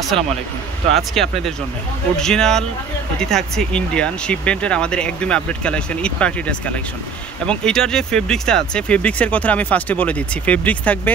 আসসালামু আলাইকুম। তো আজকে আপনাদের জন্য অরিজিনাল এটি থাকছে ইন্ডিয়ান শিপবেন্টের আমাদের একদমই update collection Eid party dress collection এবং এটার যে ফেব্রিক্সটা আছে ফেব্রিক্সের কথা আমি ফার্স্টে বলে দিচ্ছি। ফেব্রিক্স থাকবে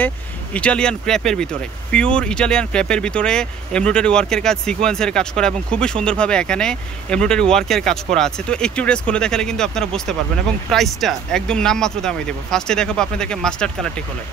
ইটালিয়ান ক্র্যাপের ভিতরে পিওর ইটালিয়ান ক্র্যাপের ভিতরে এমব্রয়ডারি ওয়ার্কের কাজ সিকোয়েন্সের কাজ করা এবং খুবই সুন্দরভাবে এখানে এমব্রয়ডারি ওয়ার্কের কাজ করা আছে। তো একটি ড্রেস খুলে দেখালে কিন্তু আপনারা বুঝতে পারবেন। এবং প্রাইসটা একদম নামমাত্র দামে দেবো। ফার্স্টে দেখাবো আপনাদেরকে মাস্টার্ড কালারটি খোলে।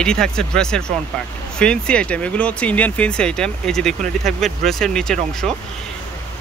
এটি থাকছে ড্রেসের ফ্রন্ট পার্ট ফেন্সি আইটেম এগুলো হচ্ছে ইন্ডিয়ান ফেন্সি আইটেম এই যে দেখুন, এটি থাকবে ড্রেসের নিচের অংশ।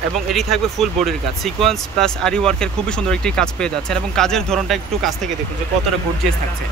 এবং এটি থাকবে ফুল বডির কাজ। সিকোয়েন্স প্লাস আরি ওয়ার্কের খুবই সুন্দর একটি কাজ পেয়ে যাচ্ছেন। এবং কাজের ধরনটা একটু কাছ থেকে দেখুন যে কতটা গর্জিয়াস থাকছে।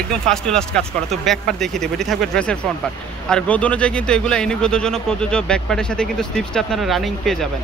একদম ফার্স্ট টু লাস্ট কাজ করা। তো ব্যাক পার্ট দেখিয়ে দেবো। এটি থাকবে ড্রেসের ফ্রন্ট পার্ট আর গ্রোথ অনুযায়ী কিন্তু এগুলো এনি গ্রোথের জন্য প্রযোজ্য। ব্যাক পার্টের সাথে কিন্তু স্লিপসটা আপনারা রানিং পেয়ে যাবেন।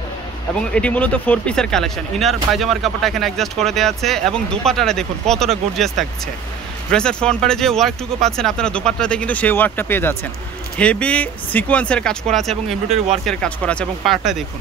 এবং এটি মূলত ফোর পিসের কালেকশন ইনার পায়জামার কাপড়টা এখানে অ্যাডজাস্ট করে দেওয়া আছে। এবং দুপাটাটা দেখুন কতটা গর্জিয়াস থাকছে। ড্রেসের ফ্রন্ট পার্টে যে ওয়ার্কটুকু পাচ্ছেন আপনারা দুপাট্টাতে কিন্তু সেই ওয়ার্কটা পেয়ে যাচ্ছেন। হেভি সিকোয়েন্সের কাজ করা আছে এবং এমব্রয়ডারি ওয়ার্কের কাজ করা আছে এবং পার্টটা দেখুন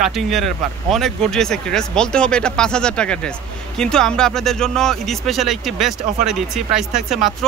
কাটিং এর পার অনেক গর্জিয়াস একটি ড্রেস বলতে হবে এটা পাঁচ হাজার টাকার ড্রেস কিন্তু আমরা আপনাদের জন্য ঈদ স্পেশাল একটি বেস্ট অফারে দিচ্ছি। প্রাইস থাকছে মাত্র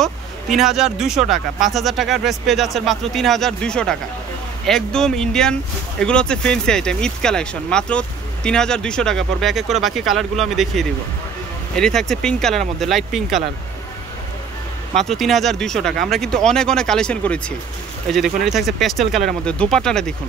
তিন হাজার দুইশো টাকা। পাঁচ হাজার টাকার ড্রেস পেয়ে যাচ্ছেন মাত্র তিন হাজার দুইশো টাকা। একদম ইন্ডিয়ান এগুলো হচ্ছে ফেন্সি আইটেম ঈদ কালেকশন মাত্র তিন হাজার দুইশো টাকা পড়বে। এক এক করে বাকি কালারগুলো আমি দেখিয়ে দিব। এটি থাকছে পিঙ্ক কালারের মধ্যে লাইট পিঙ্ক কালার মাত্র তিন হাজার দুইশো টাকা। আমরা কিন্তু অনেক অনেক কালেকশন করেছি। এই যে দেখুন, এটি থাকছে পেস্টেল কালারের মধ্যে। দুপাটাটা দেখুন।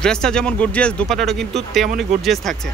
ড্রেসটা যেমন গর্জিয়াস দুপাটাটা কিন্তু তেমনই গর্জিয়াস থাকছে।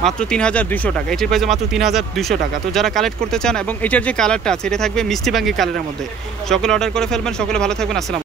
মাত্র তিন হাজার দুইশো টাকা। এটির প্রাইসে মাত্র তিন হাজার দুইশো টাকা। তো যারা কালেক্ট করতে চান এবং এটার যে কালারটা আছে, এটা থাকবে মিষ্টি ব্যাঙ্গি কালারের মধ্যে। সকলে অর্ডার করে ফেলবেন। সকলে ভালো থাকবেন। আসসালাম